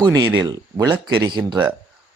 உப்பு நீரில் விளக்கெறிகின்ற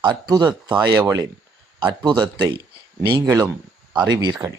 அற்புத தாயவளின் அற்புதத்தை நீங்களும் அறிவீர்கள்.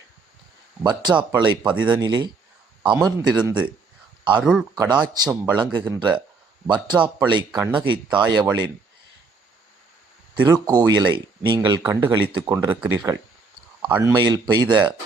வற்றாப்பளை பதிதனிலே அமர்ந்திருந்து அருள் கடாட்சம் வழங்குகின்ற வற்றாப்பளை கண்ணகை தாயவளின் திருக்கோயிலை நீங்கள் கண்டுகளித்துக் கொண்டிருக்கிறீர்கள். அண்மையில் பெய்த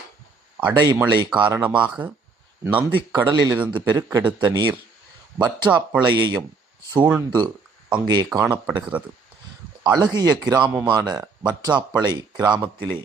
அடைமழை காரணமாக நந்திக் கடலிலிருந்து பெருக்கெடுத்த நீர் வற்றாப்பளையையும் சூழ்ந்து அங்கே காணப்படுகிறது. அழகிய கிராமமான வற்றாப்பளை கிராமத்திலே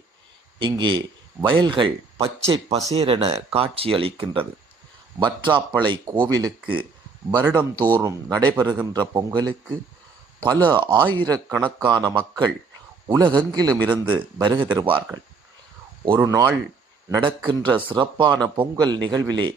இங்கே வயல்கள் பச்சை பசேரென காட்சியளிக்கின்றது. வற்றாப்பளை கோவிலுக்கு வருடந்தோறும் நடைபெறுகின்ற பொங்கலுக்கு பல ஆயிரக்கணக்கான மக்கள் உலகெங்கிலும் இருந்து வருகை தருவார்கள். ஒரு நாள் நடக்கின்ற சிறப்பான பொங்கல் நிகழ்விலே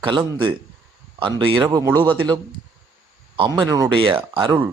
கலந்து அன்று இரவு முழுவதிலும் அம்மனுடைய அருள்